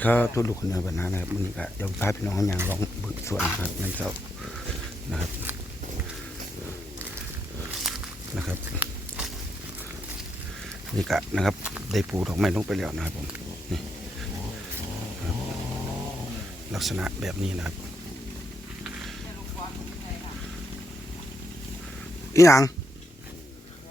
เขาทุลุกคนในวันนั้นนะครับมันก็ยอมพาพี่น้องอย่างลองบิกส่วนนะครับในเจ้านะครับนะครับนี่กะนะครับ ได้ปูดอกไม้ลงไปแล้วนะครับผมนี่ครับลักษณะแบบนี้นะครับอีหยัง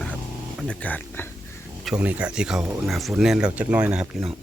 นะครับบรรยากาศ ช่วงนี้กะที่เขาหนาฝนแน่นเราจักน้อยนะครับพี่น้อง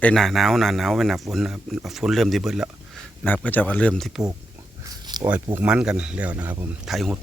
ไอหนาหนาวหนาหนาวเป็นหนาฝนนะครับฝนเริ่มที่เบิดแล้วนะครับก็จะว่าเริ่มที่ปลูกปล่อยปลูกมันกันแล้วนะครับ ผมไถหุด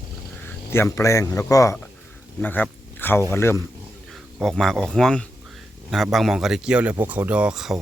เตรียมแปลงแล้วก็นะครับเขาก็เริ่มออกมาออกห่วงนะครับ บางหมองก็ได้เกี่ยวแล้วพวกเขาดอเขา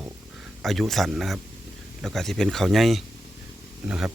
อายุสั้นนะครับ แล้วก็ที่เป็นเขาใหญ่นะครับ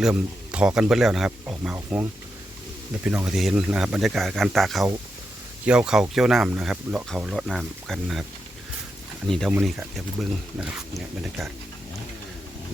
เริ่มถอกันเบิดแล้วนะครับ ออกมาออกห่วงแล้วพี่น้องก็จะเห็นนะครับ บรรยากาศการตากเขา เกี่ยวเขาเกี่ยวน้ำนะครับเลาะเขาเลาะน้ำกันนะครับ อันนี้เดามันนี่ครับเดี๋ยวเบิ้งนะครับเนี่ยบรรยากาศ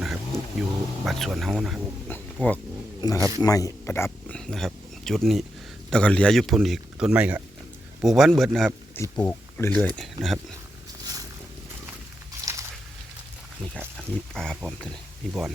นะครับ อยู่บัดสวนเฮานะครับ พวกนะครับไม้ประดับนะครับ จุดนี้แล้วก็เหลืออยู่พุ่นอีกต้นไม้ก็ปลูกวันเบิดนะครับ ที่ปลูกเรื่อยๆนะครับนี่ครับมีปลาพร้อมตัวนี้มีบอล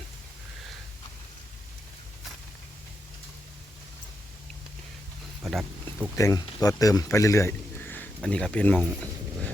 ประดับ กแต่งต่อเติมไปเรื่อยๆ อันนี้ก็เป็นมอง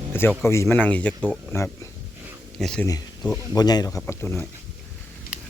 เดี๋ยวเก้าอี้มานั่งอีกจักโต๊ะนะครับนี่ซื้อนี่โต๊ะบ่ใหญ่หรอกครับเอาตัวน้อย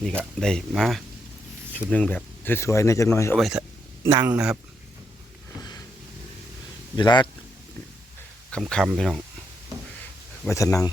นี่ก็ได้มาชุดหนึ่งแบบสวยๆในจักหน่อยเอาไว้นั่งนะครับ เวลาคำๆพี่น้องไว้ทนัง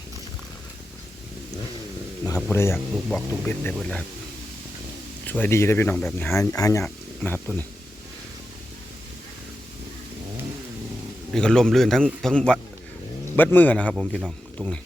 นะครับผู้ใดอยากลูกบอกลูกเบ็ดได้เบิดแล้วครับสวยดีเลยพี่น้องแบบนี้หาหายากนะครับตัวนี้ นี่ก็ลมลื่นทั้งทั้งวะเบิดมือนะครับ ผมพี่น้องตรงนี้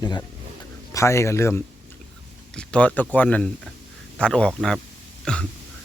นี่ก็ไผ่ก็เริ่มตอตะก้อนนั่นตัดออกนะครับ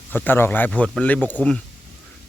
เขาตัดออกหลายโพดมันเลยบกคุม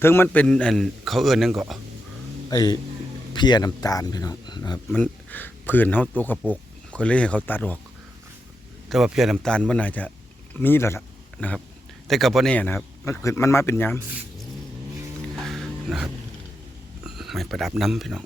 ถึงมันเป็นอันเขาเอื้อนนั่นก็ไอเพียน้ำตาลพี่น้องนะครับ มันพื้นเขาตัวกระปุกเขาเลยให้เขาตัดออก แต่ว่าเพียน้ำตาลมันน่าจะมีแล้วล่ะนะครับ แต่กับพ่อแน่นะครับ มันขึ้นมันมาเป็นย้ำนะครับ ไม้ประดับน้ำพี่น้อง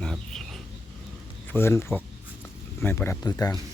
นะครับเฟิร์นพวกไม้ประดับต่างๆ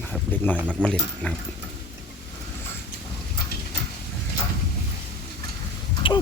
นะครับเด็กหน่อยมักมาเล่นนะครับ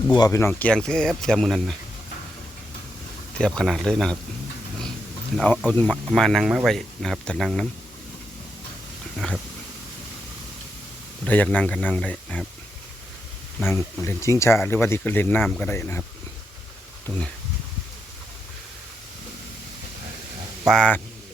บัวพี่น้องแกงแซ่บแซ่บมือนั้นนะแซ่บขนาดเลยนะครับ เอาเอามานังมาไว้นะครับแต่นังน้ำนะครับ ใครอยากนั่งก็นั่งได้นะครับ นั่งเล่นชิงชาหรือว่าที่เล่นน้ำก็ได้นะครับ ตรงนี้ปลา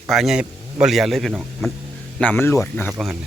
ปลาใหญ่บ่เหลียเลยพี่น้องมันน้ำมันหลวดนะครับว่างั้น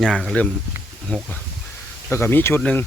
หญ้าก็เริ่มหกแล้วแล้วก็มีชุดหนึ่ง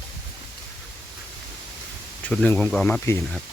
ชุดหนึ่งผมก็เอามาพี่นะครับ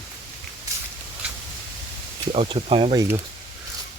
ชุดเอาชุดน้อยมาไว้อยู่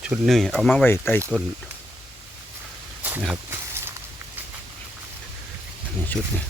ชุดนี้เอามาไว้ใต้ต้นนะครับนี่ชุดนี้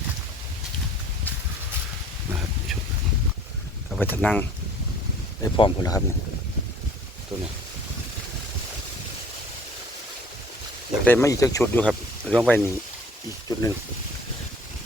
นะครับชุดก็ไปจะนั่งได้พร้อมคนแล้วครับนี่ตัวนี้อยากได้มาอีกสักชุดอยู่ครับเรื่องไว้นี่อีกจุดหนึ่ง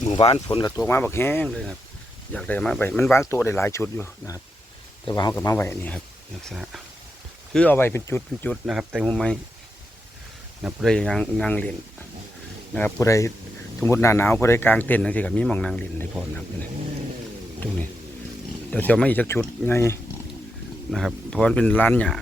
หมู่บ้านฝนกับตัวมาบักแห้งเลยนะครับ อยากได้มาไว้มันวางตัวได้หลายชุดอยู่นะครับ แต่ว่าเขากับมาไว้นี่ครับลักษณะคือเอาไว้เป็นจุดเป็นจุดนะครับ แต่มุมไม้นะผู้ใดยังนั่งเล่นนะครับผู้ใดสมมติหน้าหนาวผู้ใดกลางเต็นท์นั่นสิกับมีหมองนั่งเล่นในพร้อมนะครับนี่ตรงนี้เดี๋ยวจะไม่อีกสักชุดไงนะครับ เพราะมันเป็นร้านหยา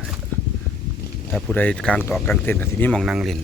ถ้าผู้ใดกลางตอกกลางเต็นท์ก็สิมีหมองนั่งเล่น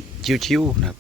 ชิวๆนะครับ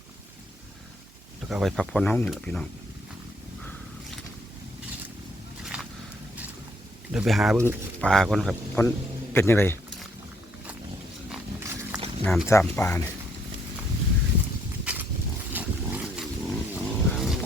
แล้วก็เอาไว้พักผ่อนห้องนี่แหละพี่น้อง ดี๋ยวไปหาเบิ่งปลาก่อนครับมันเป็นยังไงน้ำสามปลาเนี่ย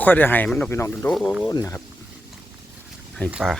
ค่อยได้ให้มันเอาพี่น้องโดนๆนะครับ ให้ปลา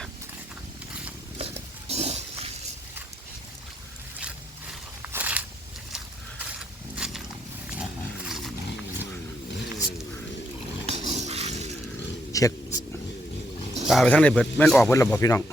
เช็คปลาไปทั้งในเบิดแม่นออกเบิดระบบพี่น้อง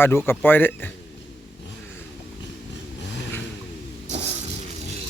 ปลาดุกับปล่อยได้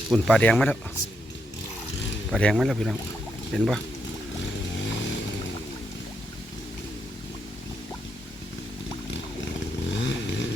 อุ่นปลาแดงไหมล่ะปลาแดงไหมล่ะพี่น้องเห็นปะ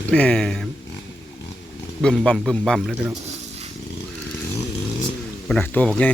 แม่บึมบำบึมบำเลยพี่น้องคนน่ะตัวพวกนี้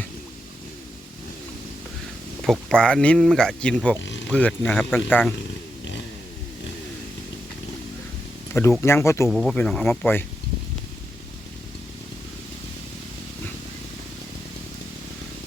พวกปลานิ้นมันกะกินพวกพืชนะครับต่าง ๆ ลาดุกย่างพ่อตู่บ่พี่น้องเอามาปล่อย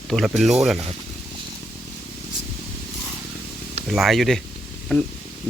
ตัวละเป็นโลแล้วล่ะครับหลายอยู่ดิมัน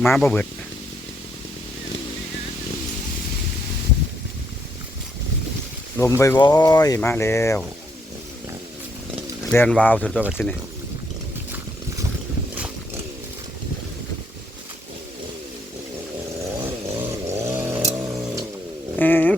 มาบ่เบิดลมว้อยมาแล้วเรียนวาวสุดตัวกันสินี่ย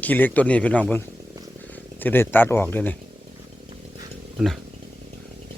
ขี้เหล็กตัวนี้พี่น้องเบิ่งที่ได้ตัดออกเลยนี่นะ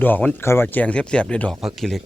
ดอกมันคอยว่าแจงเสียบๆได้ดอกผักขี้เหล็ก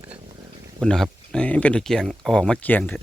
พุ่นนะครับเอ้ยเป็นตะแกงออกมาแกงเถอะ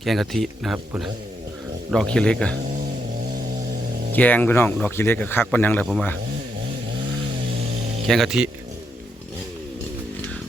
แกงกะทินะครับพุ่นดอกขี้เหล็กอะแกงพี่น้องดอกขี้เหล็กกับคักปันยังเลยผมว่าแกงกะทิ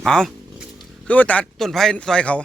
เอาคือว่าตัดต้นไผ่ซอยเขา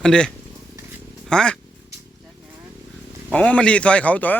อันเดีฮะ อ๋อมะลีซอยเขาตัว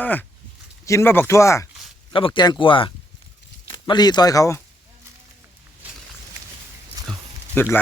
กินมาบักทั่วก็บักแกงกลัวมะลีซอยเขาหยุดไหล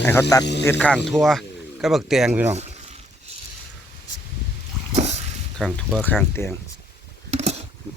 ให้เขาตัดเด็ดข้างทั่วก็บักแตงพี่น้องข้างทั่วข้างแตง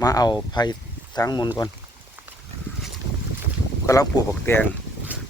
มาเอาไผ่ ทั้งมนก่อนก็ลังปลูกบักแตง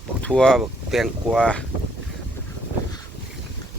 บักทั่วบักแตงกวา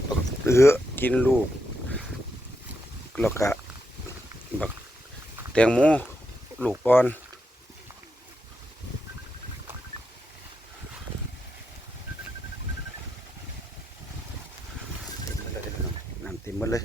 บักเอือกินลูกแล้วก็บักแตงโมลูกอ่อนน้ำเต็มหมดเลย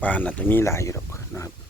ปลาน่ะจะมีหลายอยู่หรอกนะครับ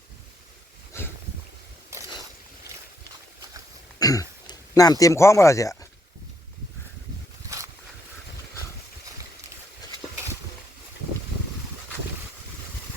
น้ำเต็มคลองบ่ล่ะเสีย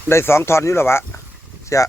ได้สองทอนอยู่หรอวะเสีย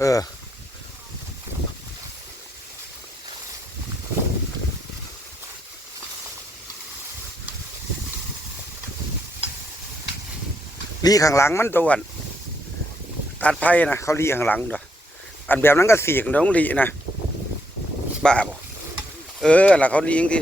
เออลีข้างหลังมันตัวอ้วนอัดไพ่นะเขาลีข้างหลังด้วยอันแบบนั้นก็สีกน้องลีนะบ้าบ่ เออแล้วเขาลีจริงที่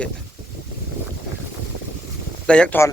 แต่ยักษ์ทอน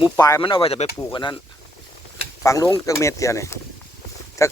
มูปลายมันเอาไว้จะไปปลูกกันนั้น ฝังลงจากเมตรเดียวนี่สัก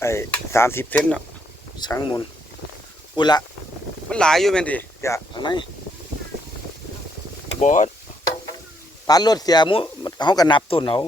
ไอ้สามสิบเซนเนาะช้างมุนอุละมันหลายอยู่แม่นดิเดี๋ยวทางไหนบอสตัดรถเสียหมูเขาก็นับต้นเอา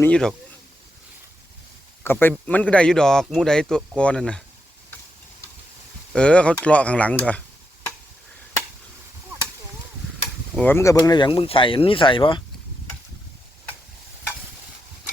มีอยู่ดอกก็ไปมันก็ได้อยู่ดอกมูใดตัวกอนนั่นนะ เออ เขาเลาะข้างหลังตัวโอ้ยมันก็เบิ้งได้อย่างมึงใส่มันนี่ใส่ปะ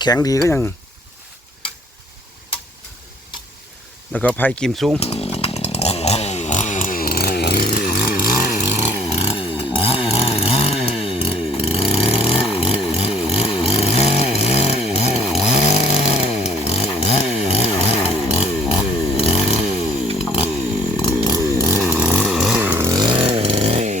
แข็งดีก็ยัง แล้วก็ไผ่กิมสูง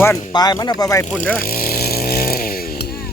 วันปลายมันเอาไปไว้พุ่นเด้อ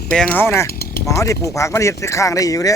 แปลงเฮานะหมองเฮาที่ปลูกผักมันเฮ็ดข้างได้อยู่เด้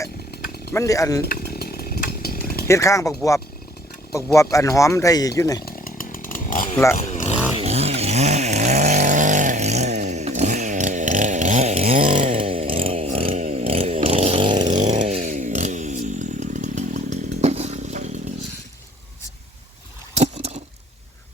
มันอันเฮ็ดข้างบักบวบบักบวบอันหอมได้อีกอยู่นี่ละ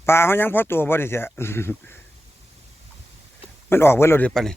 ปลาเฮายังพอตัวบ่นี่เสีย มันออกเว้ยเราเดี๋ยวปนี่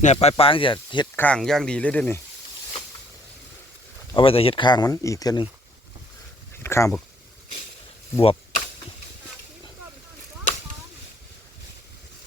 เนี่ยปลายปางเสียเห็ดข้างย่างดีเลยด้วยนี่เอาไปแต่เห็ดข้างมันอีกเท่านึงเห็ดข้างบวกบวบ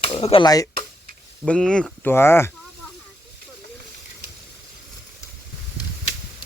เออก็ไหลบึ้งตัว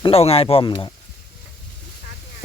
มันเอาไงพร้อมล่ะ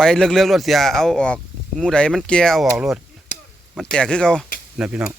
ไปเลือกๆรถเสียเอาออกมูใดมันแก่เอาออกรถมันแตกคือเขาน่ะพี่น้อง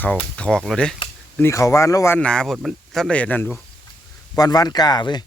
เขาถอกแล้วเด้ันนี่เขาวานแล้ววานหนาพดมันท่านได้เห็นนั่นดูวานวานกาเว้ย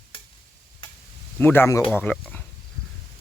มูดำก็ออกแล้ว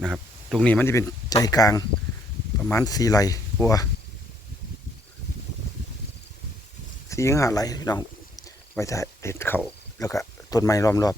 นะครับ ตรงนี้มันจะเป็นใจกลางประมาณสี่ไหลบัวสี่ถึงห้าไหลพี่น้องไว้จะเห็ดเขาแล้วก็ต้นไม้ล้อมรอบ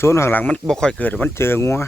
ส่วนข้างหลังมันบ่ค่อยเกิดมันเจองัว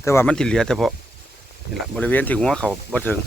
แต่ว่ามันติเหลือแต่เพาะนี่ละบริเวณที่งัวเขาบ่ถึง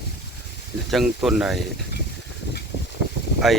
จังต้นไอ้ไอ้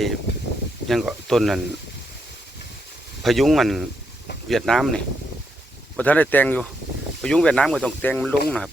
ยังก็ต้นนั้นพยุงอันเวียดนามนี่บ่ทันได้แต่งอยู่พยุงเวียดนามก็ต้องแต่งมันลงนะครับ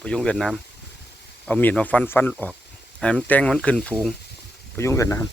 พยุงเวียดนาม เอามีดมาฟันฟันออกให้มันแต่งมันขึ้นฟูงพยุงเวียดนาม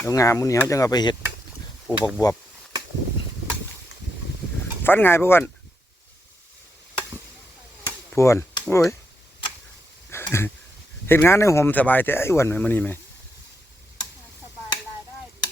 แล้วงามมุนเหนียวจังเอาไปเห็ดปูบักบวบฟันไงพวกวันพวนโอ้ยเห็นงานในห่มสบายแต่ไอ้อ้วันมันนี่ไหมสบายรายได้ดี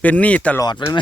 เป็นหนี้ตลอดเลยไหม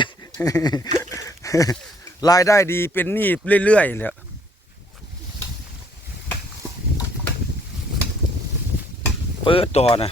รายได้ดีเป็นหนี้เรื่อยๆเลยเปิดต่อนะ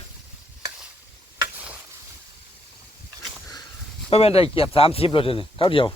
ไม่เป็นได้เกียบสามสิบเลยเดี๋ยวนี่เท่าเดียว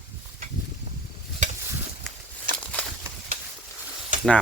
น้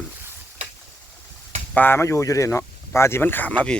ำปลามาอยู่อยู่เด่นเนาะปลาที่มันขามมาพี่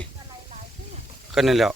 ก็นั่นแหล้ว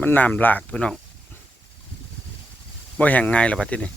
มันน้ำหลากพี่น้องบ่แห้งไง่ายหรอปะที่นี่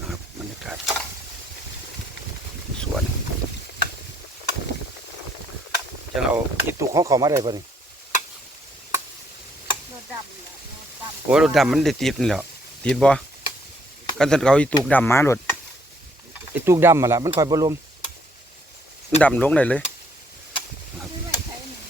นะครับรรยากาศสวนจังเอาอีตุกของเขามาได้ปะนี่ รถดำเนี่ยรถดำ โอ้ยรถดำมันได้ติดนี่แหล้วติดบ่กันถ้าเอาอีตุกดำมารถอีตุกดำมาละมันคอยบรมมันดำลงได้เลยไม่ไว้ใช้หนึ่ง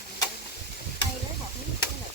เลยบอกนี่เลย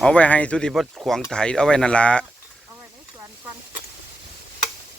เอาไว้ให้ทุกทีบ่ขวางไถเอาไว้นั่นละเอาไว้ในสวนก่อน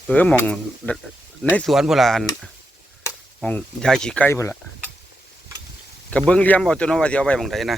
เออหมองในสวนพละอันหมองยายขี้ไก่พุ่นละกระเบื้องเลี่ยมเอาตัวน้องว่าสิเอาไว้หมองใดนะ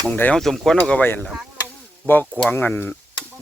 หมองใดเฮาสมควรเอาก็ไว้หั่นล่ะทางลง บ่ขวางอัน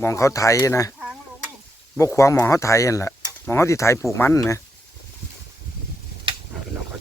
มองเขาไถนะทางลงบ่ขวางมองเฮาไถนั่นล่ะมองเฮาสิไถปลูกมันนะพี่น้องเขา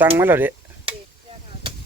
สั่งมาแล้วเด็ก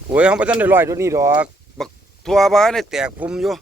โอ้ยเฮาบ่ทันได้ร้อยตัวนี้ดอกบักทั่วบ้านได้แตกพุ่มอยู่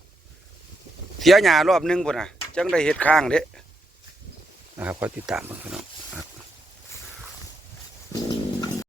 เสียหญ้ารอบหนึงพุ่นน่ะจังได้เฮ็ดข้างเด้นะครับคอติดตามเบิ่งพี่น้องครับ